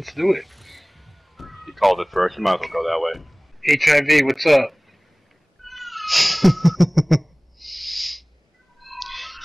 Let's do it. He called it first. You might as well go that way. HIV, what's up?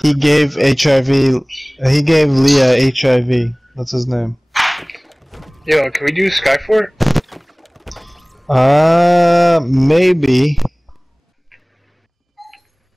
he gave HIV. He gave Leah HIV. That's his name. Yo, can we do Skyfort? Uh, maybe.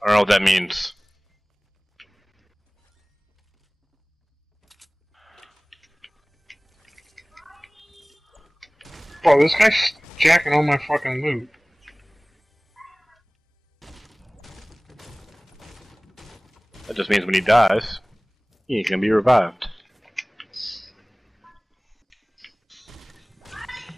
I don't know what that means. Bro, this guy's jacking all my fucking loot. That just means when he dies, he ain't gonna be revived.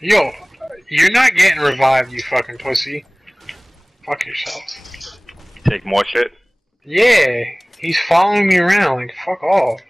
Yo, you're not getting revived, you fucking pussy. Fuck yourself. Take more shit. Yeah, he's following me around, like, fuck off.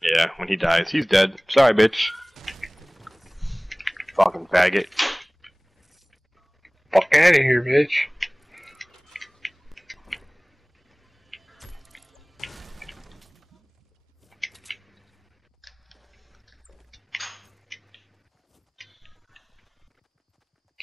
Yeah, when he dies, he's dead. Sorry, bitch. Fucking faggot. Fuck out of here, bitch.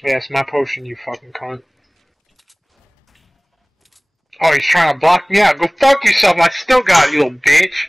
Yeah, it's my potion, you fucking cunt. Oh, he's trying to block me out. Go fuck yourself, I still got you little bitch.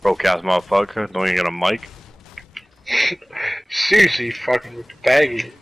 Broke ass motherfucker. Don't even get a mic. Seriously, fucking baggy.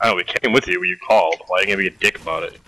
I know we came with you when you called. Why are you gonna be a dick about it?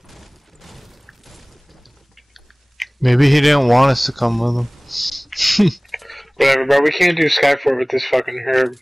Maybe he didn't want us to come with him. Whatever, bro. We can't do Skyfort with this fucking herb.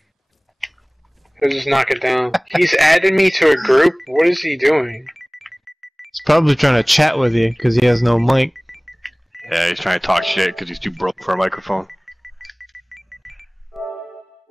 He'll just knock it down. He's added me to a group. What is he doing? He's probably trying to chat with you because he has no mic. Yeah, he's trying to talk shit because he's too broke for a microphone.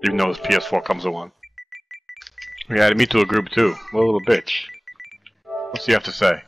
Even though his PS4 comes with one. He added me to a group too. What a little bitch. What's he have to say?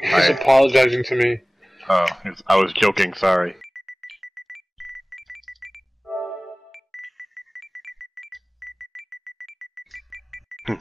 He's Right. apologizing to me. Oh, I was joking, sorry.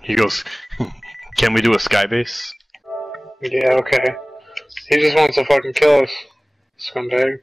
He goes, can we do a skybase? Yeah, okay. He just wants to fucking kill us. Scumbag.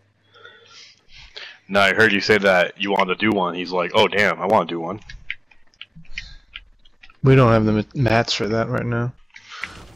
No, I heard you say that you wanted to do one. He's like, oh damn, I want to do one. We don't have the mats for that right now.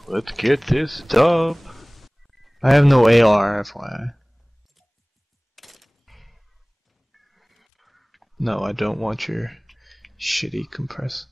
Let's get this dub. I have no AR, FYI. No, I don't want your shitty compress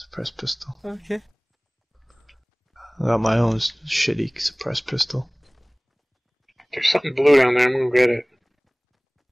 suppressed pistol. Okay. I got my own shitty suppressed pistol. There's something blue down there. I'm gonna get it.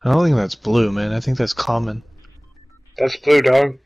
I don't think that's blue, man. I think that's common. That's blue, dog.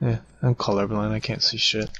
Yeah, I'm colorblind. I can't see shit.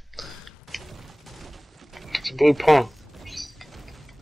It's a blue pump.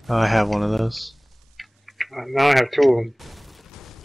Oh, I have one of those. Uh, now I have two of them.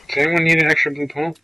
Does anyone need an extra blue pump?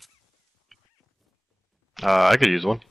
Uh, I could use one.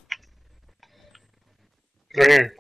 Right here.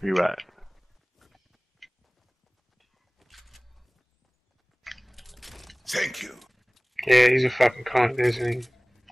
Where you at? Thank you. Yeah, he's a fucking cunt, isn't he?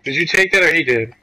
Did you take that or he did?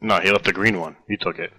No, he left the green one. You took it.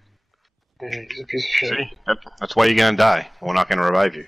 Yeah, he's a piece of shit. See? That, that's why you're gonna die. We're not gonna revive you.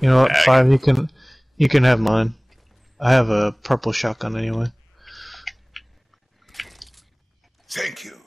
You know what? Bag. Five. You can, you can have mine. I have a purple shotgun anyway. Thank you.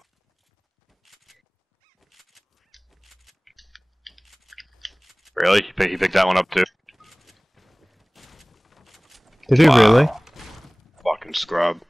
Really? He picked, he picked that one up too? Did he Wow. really? Fucking scrub.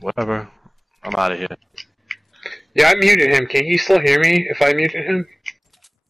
Whatever. I'm out of here. Yeah, I muted him. Can he still hear me if I muted him?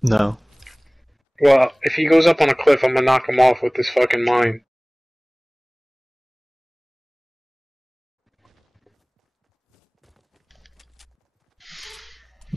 No. Well, if he goes up on a cliff, I'm gonna knock him off with this fucking mine.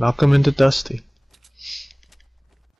Malcolm into Dusty.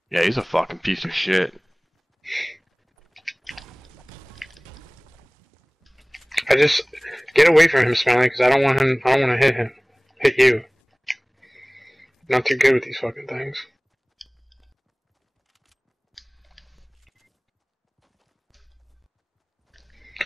Yeah, he's a fucking piece of shit. I just get away from him, Smiley, because I don't want him. I don't want to hit him. Hit you. Not too good with these fucking things.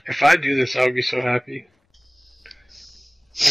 If I do this, I would be so happy.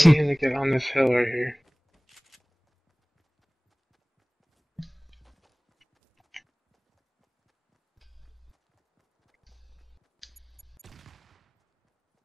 I need to get on this hill right here.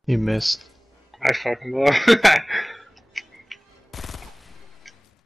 You missed. I fucking love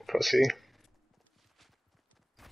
Pussy.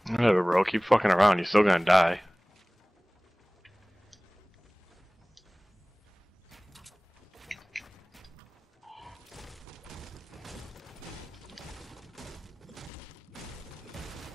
Whatever, bro. Keep fucking around. You're still gonna die.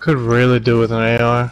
Could really do with an AR.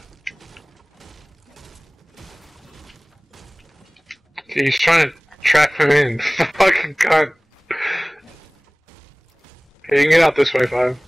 He's trying to trap him in. fucking cunt. Hey, you can get out this way, Five.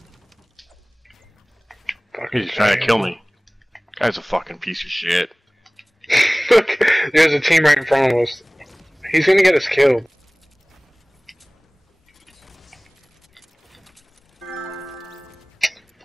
Fucking He's trying to kill me. Guy's a fucking piece of shit. Look, there's a team right in front of us. He's gonna get us killed.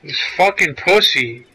He's fucking pussy.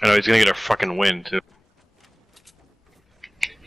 I know he's gonna get a fucking win too.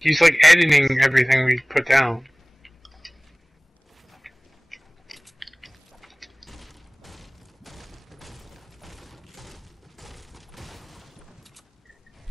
He's like editing everything we put down.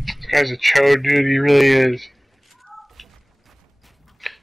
This guy's a chode, dude. He really is.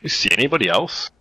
You see anybody else?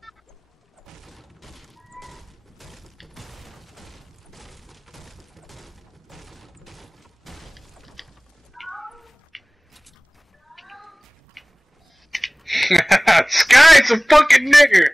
Sky's a fucking nigger.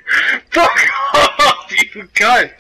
Fuck off, you cunt.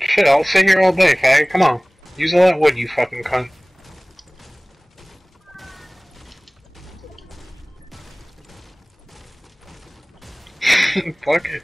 Shit, I'll sit here all day, fag. Come on. Use all that wood, you fucking cunt. Fuck it.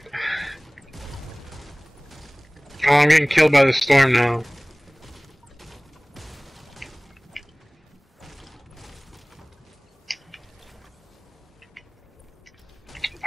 Oh, I'm getting killed by the storm now.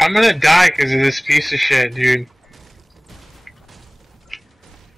I'm gonna die because of this piece of shit, dude.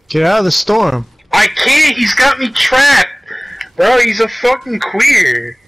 Get out of the storm. I can't, he's got me trapped! Bro, he's a fucking queer.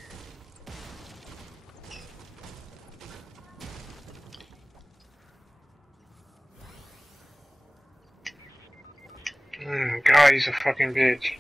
Mm, God, he's a fucking bitch.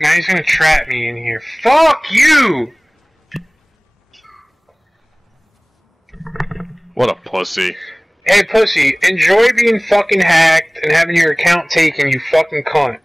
Now he's gonna trap me in here. Fuck you! What a pussy. Hey, pussy, enjoy being fucking hacked and having your account taken, you fucking cunt.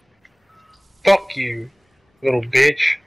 Fuck you, little bitch.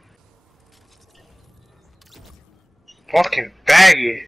Fucking faggot.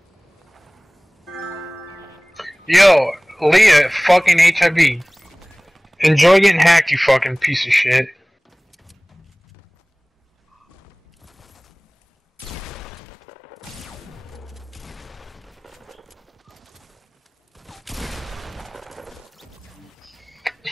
Yo, Leah, fucking HIV. Enjoy getting hacked, you fucking piece of shit.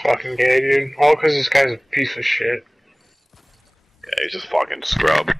Fucking gay, dude. All because this guy's a piece of shit. Yeah, he's just fucking scrub.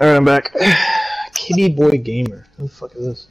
Alright, I'm back. Kitty Boy Gamer. Who the fuck is this?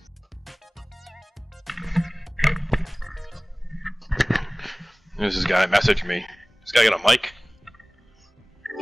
There's this guy messaged me. This guy got a mic?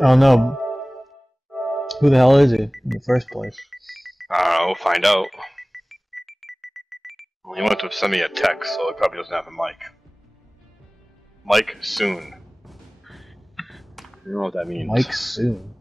Oh no. Who the hell is he in the first place? I don't know, we'll find out. Well, he wanted to send me a text, so he probably doesn't have a mic. Mike soon. I don't know what that means. Mic Soon.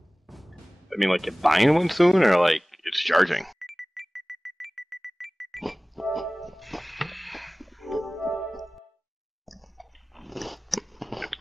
I mean, like, you're buying one soon, or like it's charging?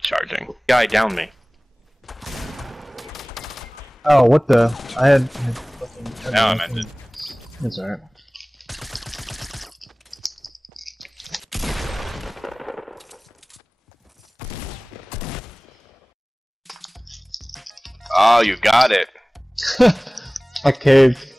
Charging. Guy down me. Oh, what the? I had. I had fucking now I'm ended. That's alright. Oh, you got it. I caved.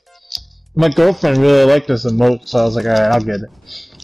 My girlfriend really liked this emote, so I was like, alright, I'll get it.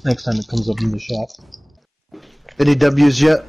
Next time it comes up in the shop. Any W's yet?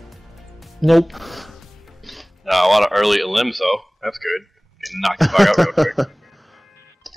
Nope. Uh, a lot of early limbs though. That's good. Getting knocked the fuck out real quick.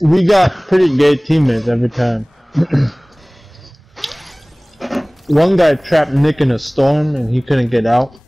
We got pretty gay teammates every time. One guy trapped Nick in a storm and he couldn't get out.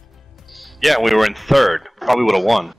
Yeah, we were in third. Probably would have won.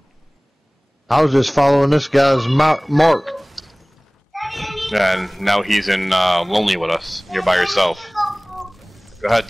I was just following this guy's mar- mark. And now he's in uh, lonely with us. You're by yourself. Go ahead.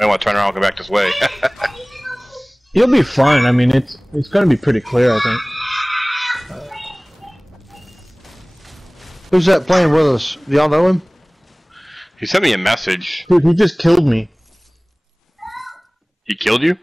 I want to turn around and go back this way. You'll be fine. I mean, it's it's gonna be pretty clear, I think. Who's that playing with us? Do y'all know him? he sent me a message. Dude, he just killed me. He killed you?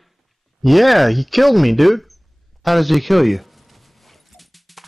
Yeah, he killed me, dude. How does he kill you?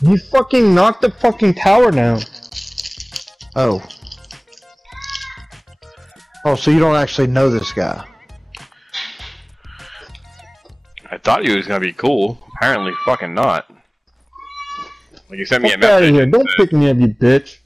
He fucking knocked the fucking tower down. Oh. Oh, so you don't actually know this guy? I thought he was gonna be cool. Apparently, fucking not. Like, you sent me a Fuck out of here! Don't pick me up, you bitch.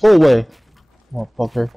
Go away, motherfucker.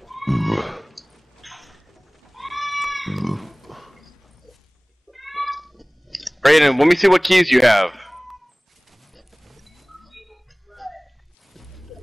Brayden, let me see what keys you have.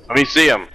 Let me see him.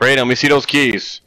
Brayden, let me see those keys.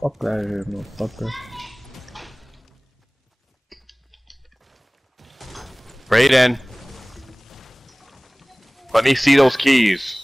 Fuck out of here, motherfucker. Brayden. Let me see those keys.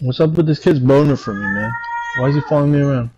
What's up with this kid's boner for me, man? Why is he following me around?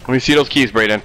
Let me see those keys, Brayden.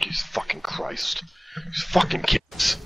Jesus fucking Christ. These fucking kids.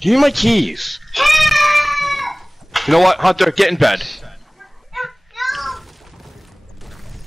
Give me my keys. You know what, Hunter? Get in bed.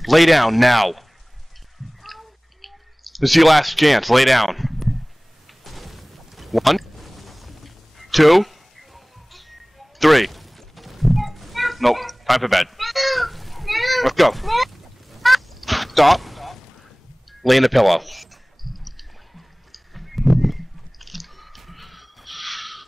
Lay down now. This is your last chance. Lay down. One, two, three. Nope. Time for bed. Let's go. Stop. Lay in the pillow.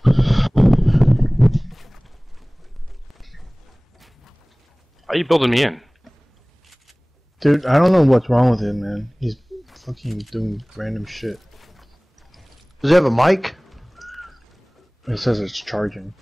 Why are you building me in? Dude, I don't know what's wrong with him, man. He's fucking doing random shit. Does he have a mic? It says it's charging.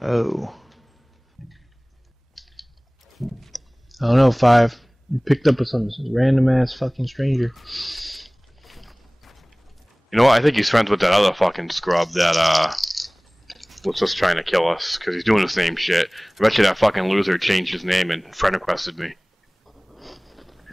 Oh. I don't know, Five. You picked up with some random ass fucking stranger. You know what? I think he's friends with that other fucking scrub that uh was just trying to kill us because he's doing the same shit. I bet you that fucking loser changed his name and friend requested me.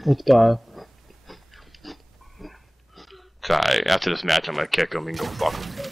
Which guy? So I, after this match, I'm gonna kick him and go fuck him.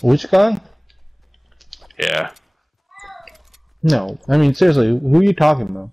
Which guy? Yeah. No. I mean, seriously, who are you talking about?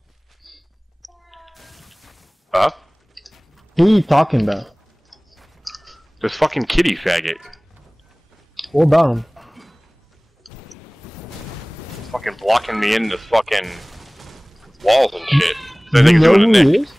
Huh? Who are you talking about? This fucking kitty faggot. What about him? Fucking blocking me in the fucking walls and shit. I think he's doing Nick.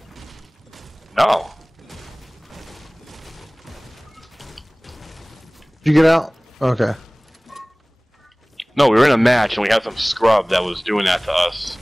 No. Did you get out? Okay. No, we were in a match and we had some scrub that was doing that to us.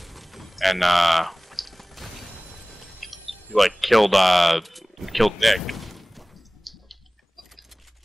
And uh he like killed uh killed Nick.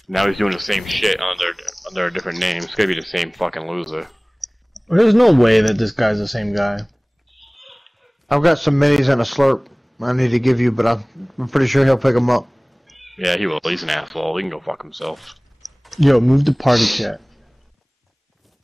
Now he's doing the same shit under under a different name. It's gonna be the same fucking loser. There's no way that this guy's the same guy. I've got some minis and a slurp I need to give you, but I'm, I'm pretty sure he'll pick them up. Yeah, he will. He's an asshole. He can go fuck himself. Yo, move the party chat.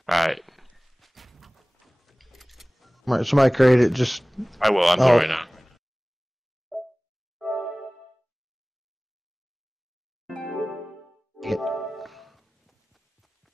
Alright. Alright, somebody create it. Just I will, I'm Oh. sorry now.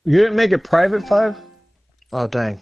You didn't make it private, Five? oh dang.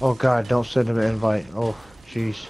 Oh god, don't send him an invite. Oh Jeez.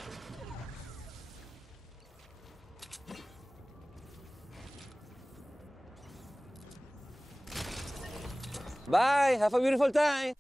Bye. Have a beautiful time.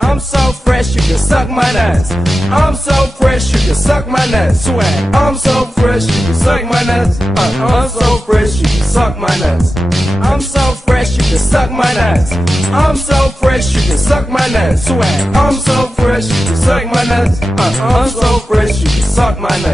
I'm so fresh, you can suck my nuts. I'm so fresh, you can suck my nuts. Swag. I'm so fresh, you can suck my nuts. Uh, I'm so fresh, you can suck my nuts. I'm so fresh, you can suck my nuts. I'm so fresh, you can suck my nuts. Swag. I'm so fresh, you can suck my nuts. Uh, I'm so fresh, you can suck my nuts.